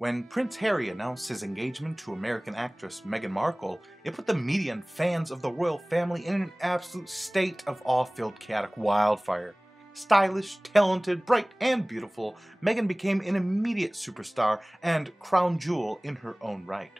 When Prince Harry announced his engagement to American actress Meghan Markle, it put the media and fans of the royal family in an absolute state of awe-filled chaotic wildfire. Stylish, talented, bright, and beautiful, Meghan became an immediate superstar and crown jewel in her own right.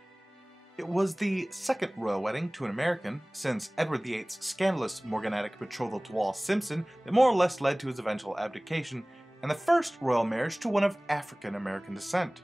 It was the second royal wedding to an American since Edward VIII's scandalous morganatic betrothal to Wallis Simpson that more or less led to his eventual abdication, and the first royal marriage to one of African American descent.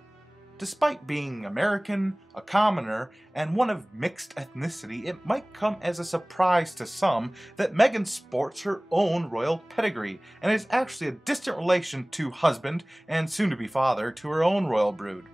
Despite being American, a commoner, and one of mixed ethnicity, it might come as a surprise to some that Meghan sports her own royal pedigree and is actually a distant relation to husband and soon-to-be father to her own royal brood.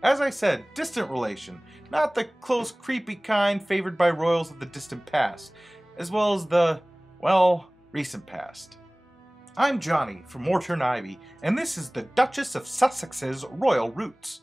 As I said, distant relation, not the close, creepy kind favored by royals of the distant past, as well as the, well, recent past. I'm Johnny from Mortar & Ivy, and this is the Duchess of Sussex's Royal Roots.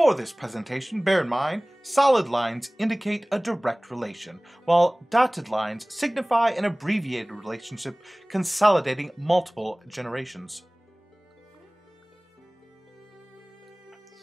For this presentation, bear in mind, solid lines indicate a direct relation, while dotted lines signify an abbreviated relationship consolidating multiple generations.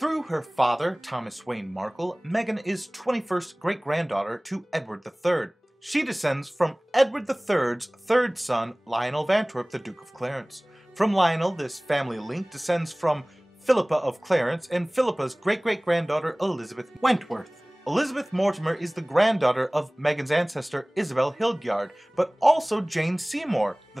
Through her father, Thomas Wayne Markle, Meghan is 21st great-granddaughter to Edward III. She descends from Edward III's third son, Lionel Antwerp, the Duke of Clarence. From Lionel, this family link descends from Philippa of Clarence, and Philippa's great-great-granddaughter Elizabeth Wentworth. Elizabeth Mortimer is the granddaughter of Meghan's ancestor Isabel Hildyard, but also Jane Seymour, the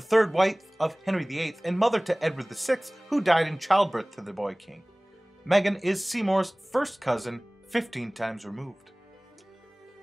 third wife of Henry VIII and mother to Edward VI, who died in childbirth to the boy king. Meghan is Seymour's first cousin, 15 times removed.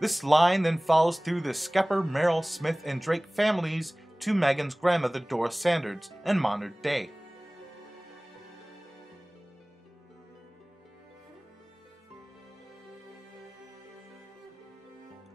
This line then follows through the Skepper, Merrill, Smith, and Drake families to Meghan's grandmother Doris Sanders and modern day.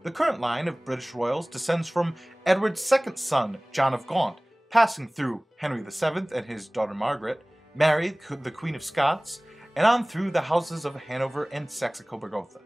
The current line of British royals descends from Edward's second son, John of Gaunt, passing through Henry VII and his daughter Margaret, Mary, the Queen of Scots, and on through the houses of Hanover and Saxe-Coburg-Gotha.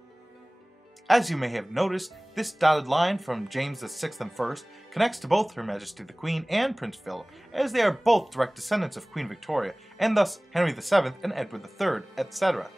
As you may have noticed, this dotted line from James VI and I connects to both Her Majesty the Queen and Prince Philip, as they are both direct descendants of Queen Victoria, and thus Henry VII and Edward III, etc.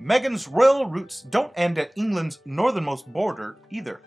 Meghan's royal roots don't end at England's northernmost border either.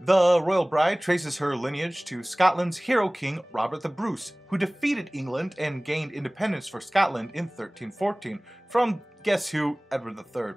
The royal bride traces her lineage to Scotland's hero king Robert the Bruce, who defeated England and gained independence for Scotland in 1314 from guess who, Edward III.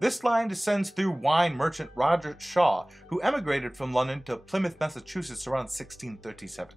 This line descends through wine merchant Roger Shaw, who emigrated from London to Plymouth, Massachusetts around 1637.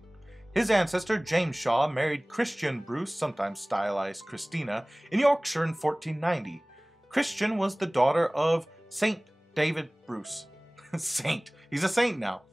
His ancestor, James Shaw, married Christian Bruce, sometimes stylized Christina, in Yorkshire in 1490. Christian was the daughter of Saint David Bruce. saint. He's a saint now.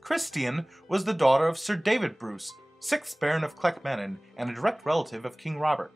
Christian was the daughter of Sir David Bruce, 6th Baron of Clackmannan and a direct relative of King Robert.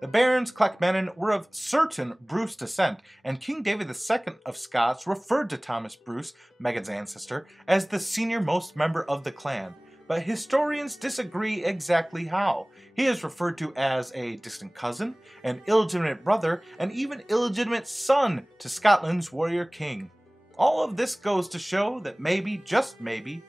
The barons Clackmannan were of certain Bruce descent, and King David II of Scots referred to Thomas Bruce, Meghan's ancestor, as the senior-most member of the clan, but historians disagree exactly how. He is referred to as a distant cousin, an illegitimate brother, and even illegitimate son to Scotland's warrior king. All of this goes to show that maybe, just maybe,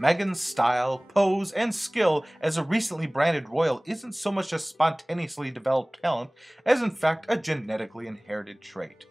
Meghan's style, pose, and skill as a recently branded royal isn't so much a spontaneously developed talent as in fact a genetically inherited trait.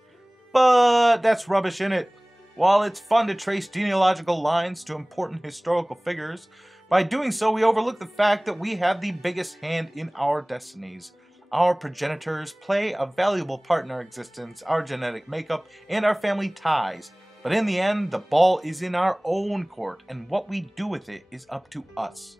But that's rubbish in it. While it's fun to trace genealogical lines to important historical figures, by doing so, we overlook the fact that we have the biggest hand in our destinies. Our progenitors play a valuable part in our existence, our genetic makeup, and our family ties. But in the end, the ball is in our own court, and what we do with it is up to us.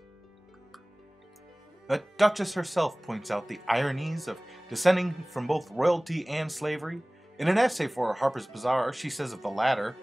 The Duchess herself points out the ironies of descending from both royalty and slavery. In an essay for Harper's Bazaar, she says of the latter,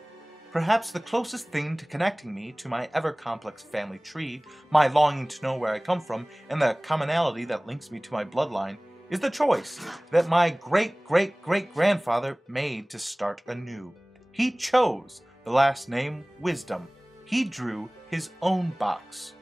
Perhaps the closest thing to connecting me to my ever-complex family tree, my longing to know where I come from, and the commonality that links me to my bloodline, is the choice that my great-great-great-grandfather made to start anew. He chose the last name Wisdom. He drew his own box.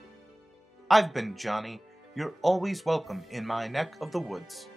I've been Johnny. You're always welcome in my neck of the woods.